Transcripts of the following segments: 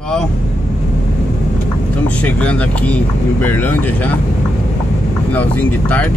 Pessoal, estamos chegando aqui em Uberlândia já, finalzinho de tarde.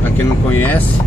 Pra quem não conhece,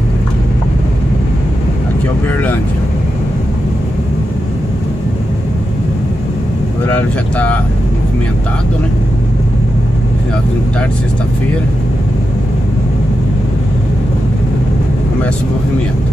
aqui é Uberlândia. O horário já está movimentado, né? Finalzinho de tarde, sexta-feira. Começa o movimento.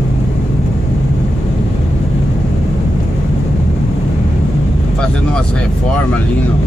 Fazendo umas reformas ali no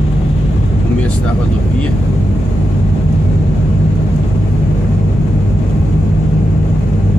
começo da rodovia.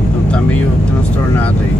Então tá meio transtornado aí.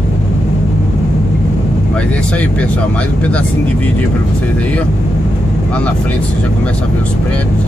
Mas é isso aí pessoal, mais um pedacinho de vídeo aí pra vocês aí, ó. Lá na frente você já começa a ver os prédios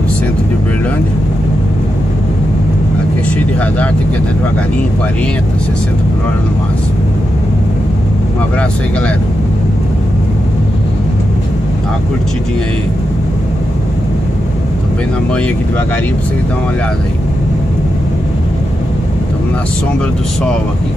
no centro de Uberlândia. Aqui é cheio de radar, tem que andar devagarinho, 40, 60 por hora no máximo. Um abraço aí galera. Curtidinha aí. Tô bem na manhã aqui devagarinho pra vocês darem uma olhada aí. Estamos na sombra do sol aqui.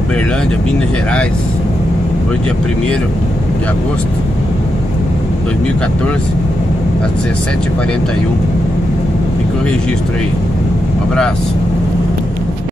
Uberlândia, Minas Gerais. Hoje dia 1 de agosto de 2014, às 17h41. Fica o registro aí. Um abraço.